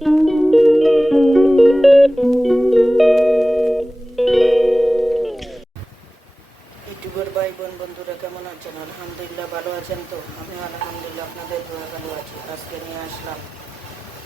ইউটিউবের ভাই বোন বন্ধুরা কেমন আছেন? আলহামদুলিল্লাহ ভালো আছেন তো? আমি আলহামদুলিল্লাহ আপনাদের দোয়া ভালো আছি। আজকে নিয়ে আসলাম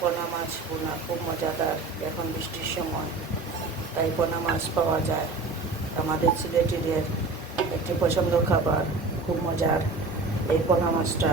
পোনা মাছ পোনা খুব মজাদার, এখন বৃষ্টির সময়। তাই পোনা মাছ পাওয়া যায়। আমাদের সিলেটিদের একটি পছন্দ খাবার, খুব মজার। এই পোনা মাছটা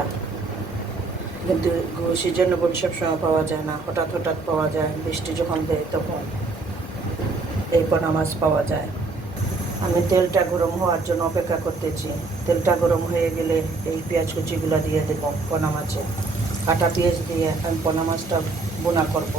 কিন্তু সিজনে বলে সবসময় পাওয়া যায় না। হঠাৎ হঠাৎ পাওয়া যায়, বৃষ্টি যখন দেয় তখন। এই পোনা মাছ পাওয়া যায়। আমি তেলটা গরম হওয়ার জন্য অপেক্ষা করতেছি। তেলটা গরম হয়ে গেলে এই পেঁয়াজ কুচিগুলো দিয়ে দেবো পোনা মাছে কাটা পেঁয়াজ দিয়ে আমি পোনা মাছটা বোনা করব।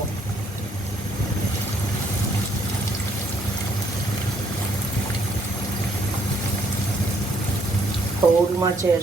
শৌল মাছের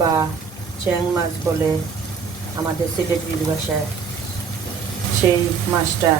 বা চ্যাং মাছ বলে আমাদের সিলেটি ভাষায় সেই মাছটা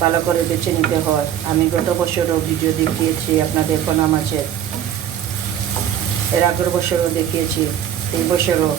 ভালো করে বেছে নিতে হয়। আমি গত বছরও ভিডিও দেখিয়েছি আপনাদের পোনা মাছের। এর আগের বছরও দেখিয়েছি। এই বছরও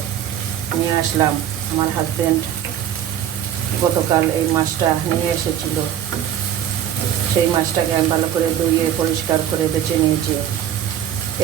নিয়ে আসলাম। আমার হাজব্যান্ড গতকাল এই মাছটা নিয়ে এসেছিল। সেই মাছটাকে আমি ভালো করে ধুয়ে পরিষ্কার করে বেছে নিয়েছি।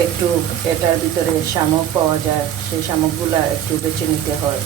একটু এটার ভিতরে শামুক পাওয়া যায়, সেই শামুকগুলা একটু বেছে নিতে হয়।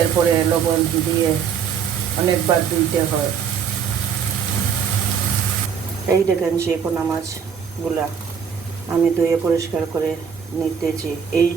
এরপরে লবণ দিয়ে অনেকবার ধুইতে হয়। এই দেখেন সেই পোনা মাছগুলা। আমি ধুয়ে পরিষ্কার করে নিতেছি। এই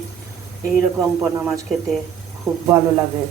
এই রকম পোনা মাছ খেতে খুব ভালো লাগে।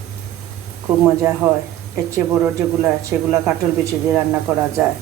খুব মজা হয়। এর চেয়ে বড়ো যেগুলা, সেগুলা কাটল বিচি দিয়ে রান্না করা যায়।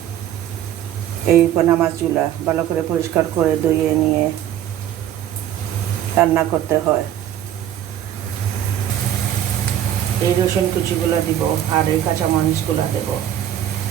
এই পোনা মাছগুলা ভালো করে পরিষ্কার করে ধুয়ে নিয়ে রান্না করতে হয়। এই রসুন কুচিগুলো দিব আর এই কাঁচা মরিচগুলো দেব।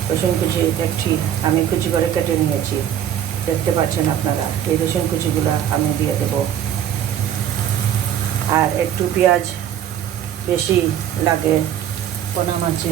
রসুন কুচি একটি আমি কুচি করে কেটে নিয়েছি। দেখতে পাচ্ছেন আপনারা, এই রসুন কুচিগুলো আমি দিয়ে দেব। আর একটু পেঁয়াজ বেশি লাগে পোনা মাছে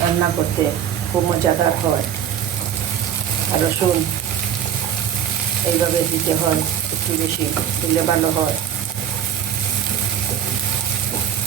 রান্না করতে খুব মজাদার হয়। রসুন এইভাবে দিতে হয়, একটু বেশি দিলে ভালো হয়।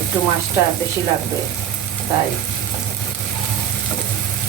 একটু মাছটা বেশি লাগবে, তাই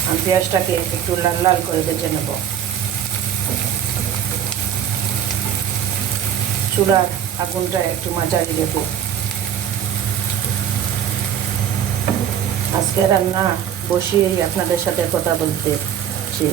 আমি পেঁয়াজটাকে একটু লাল লাল করে বেছে নেব। চুলার আগুনটা একটু মাঝারি রেখে আজকে রান্না বসিয়েই আপনাদের সাথে কথা বলতেছি।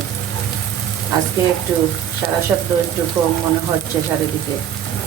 আজকে একটু সারা শব্দ একটু কম মনে হচ্ছে চারিদিকে।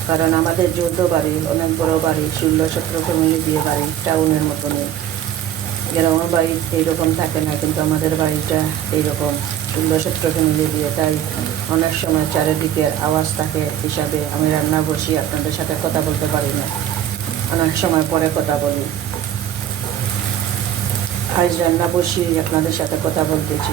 কারণ আমাদের যৌথ বাড়ি, অনেক বড় বাড়ি, ষোলো সতেরো ফ্যামিলি দিয়ে বাড়ি, টাউনের মতনই। গ্রামের বাড়ি এইরকম থাকে না, কিন্তু আমাদের বাড়িটা এইরকম, ষোলো সতেরো ফ্যামিলি দিয়ে। তাই অনেক সময় চারিদিকে আওয়াজ থাকে হিসাবে আমি রান্না বসি, আপনাদের সাথে কথা বলতে পারি না। অনেক সময় পরে কথা বলি। আজ রান্না বসি আপনাদের সাথে কথা বলতেছি।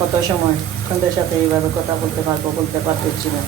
কত সময় আপনাদের সাথে এইভাবে কথা বলতে পারব বলতে পারতেছি না।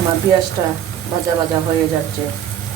আমার পেঁয়াজটা ভাজা ভাজা হয়ে যাচ্ছে,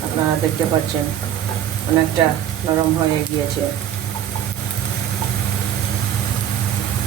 আপনারা দেখতে পাচ্ছেন, অনেকটা নরম হয়ে গিয়েছে।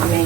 আমি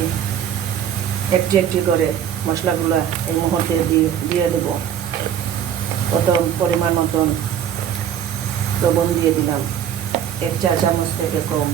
একটি একটি করে মশলাগুলো এই মুহূর্তে দিয়ে দিয়ে দেবো। প্রথম পরিমাণ মতন লবণ দিয়ে দিলাম। এক চা চামচ থেকে কম।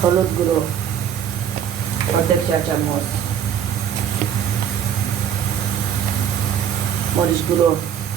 হলুদ গুঁড়ো, অর্ধেক চা চামচ, মরিচ গুঁড়ো,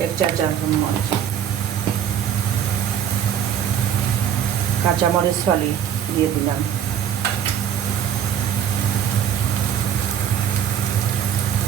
এক চা চামচ কাঁচা মরিচ ফালি দিয়ে দিলাম।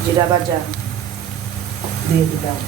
জিরা ভাজা দিয়ে দিলাম।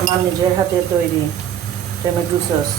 আমার নিজের হাতে তৈরি টমেটো সস,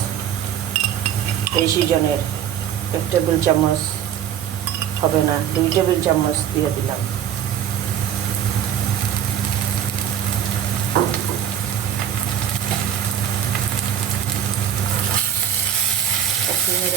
এই সিজনের এক টেবিল চামচ হবে না, দুই টেবিল চামচ দিয়ে দিলাম।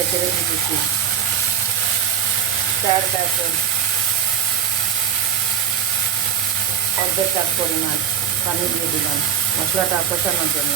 একটু চার কাপের অর্ধেক কাপ পরিমাণ পানি দিয়ে দিলাম মশলাটা কষানোর জন্য।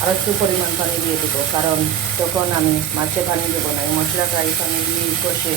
আর একটু পরিমাণ পানি দিয়ে দেবো, কারণ তখন আমি মাছে পানি দেবো না। এই মশলাটা এখানে দিয়ে কষে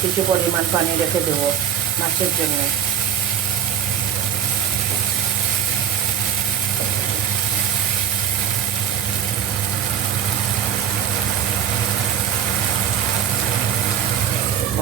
কিছু পরিমাণ পানি রেখে দেবো মাছের জন্য।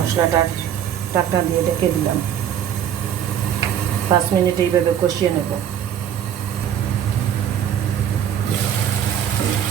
মশলাটা ঢাকনা দিয়ে ঢেকে দিলাম। পাঁচ মিনিট এইভাবে কষিয়ে নেব।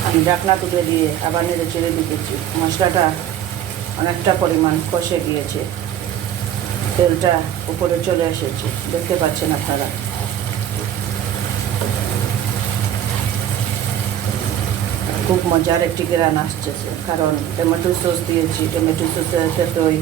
আমি ঢাকনা তুলে দিয়ে আবার নেড়ে চেড়ে দিতেছি মশলাটা অনেকটা পরিমাণ কষে গিয়েছে। তেলটা উপরে চলে এসেছে, দেখতে পাচ্ছেন আপনারা। খুব মজার একটি গ্রান আসছে, কারণ টমেটো সস দিয়েছি, টমেটো সসের তেতই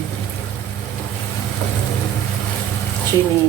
চিনি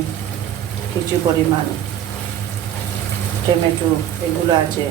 কিছু পরিমাণ। টমেটো এগুলো আছে,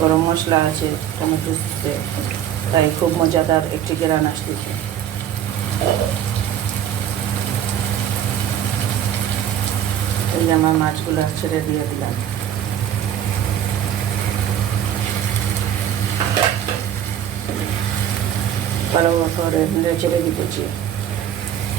গরম মশলা আছে, টমেটো তাই খুব মজাদার একটি গ্রান আসতেছে। আমার মাছগুলো ছেড়ে দিয়ে দিলাম। ভালো করে ছেড়ে দিতেছি।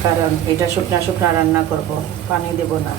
কারণ এটা শুকনা শুকনা রান্না করব, পানি দেব না।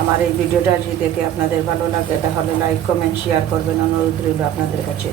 আমার এই ভিডিওটা যদি দেখে আপনাদের ভালো লাগে, তাহলে লাইক কমেন্ট শেয়ার করবেন। অনুরোধ রইল আপনাদের কাছে।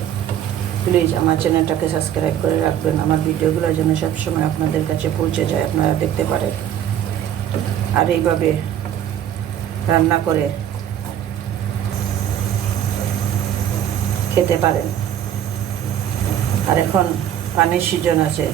প্লিজ আমার চ্যানেলটাকে সাবস্ক্রাইব করে রাখবেন। আমার ভিডিওগুলো যেন সবসময় আপনাদের কাছে পৌঁছে যায়, আপনারা দেখতে পারেন। আর এইভাবে রান্না করে খেতে পারেন। আর এখন পানির সিজন আছে,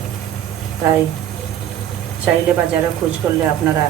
তাই চাইলে বাজারে খোঁজ করলে আপনারা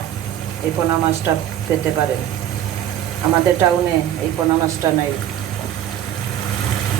এই পোনা মাছটা পেতে পারেন। আমাদের টাউনে এই পোনা মাছটা নাই।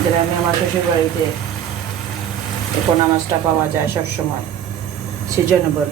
গ্রামে আমার শ্বশুর বাড়িতে এই পোনা মাছটা পাওয়া যায় সবসময়। সিজনেবল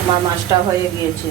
আমার মাছটা হয়ে গিয়েছে।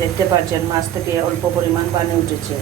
দেখতে পাচ্ছেন, মাছ থেকে অল্প পরিমাণ পানি উঠেছে।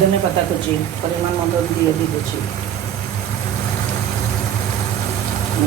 ধনে পাতা কুচি, পরিমাণ মতো দিয়ে দিতেছি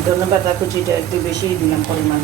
ধনে পাতা কুচিটা একটু বেশিই দিলাম পরিমাণ।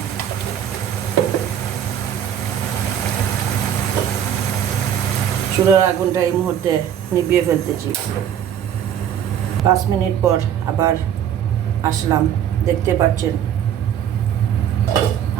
চুলার আগুনটা এই মুহূর্তে নিভিয়ে ফেলতেছি। পাঁচ মিনিট পর আবার আসলাম, দেখতে পাচ্ছেন।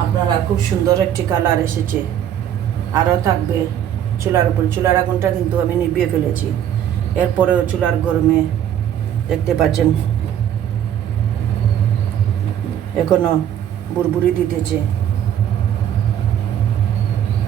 আপনারা খুব সুন্দর একটি কালার এসেছে। আরও থাকবে চুলার উপর, চুলার আগুনটা কিন্তু আমি নিভিয়ে ফেলেছি। এরপরেও চুলার গরমে দেখতে পাচ্ছেন, এখনও বুড়বুড়ি দিতেছে।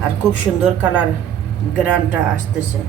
আর খুব সুন্দর কালার গ্রানটা আসতেছে।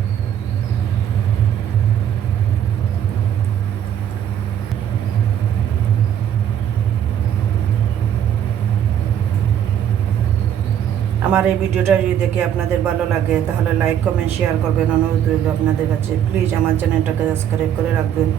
আমার এই ভিডিওটা যদি দেখে আপনাদের ভালো লাগে, তাহলে লাইক কমেন্ট শেয়ার করবেন। অনুরোধ রইল আপনাদের কাছে। প্লিজ আমার চ্যানেলটাকে সাবস্ক্রাইব করে রাখবেন।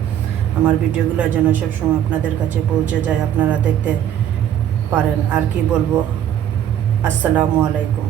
আমার ভিডিওগুলো যেন সবসময় আপনাদের কাছে পৌঁছে যায়, আপনারা দেখতে পারেন। আর কি বলব? আসসালামু আলাইকুম।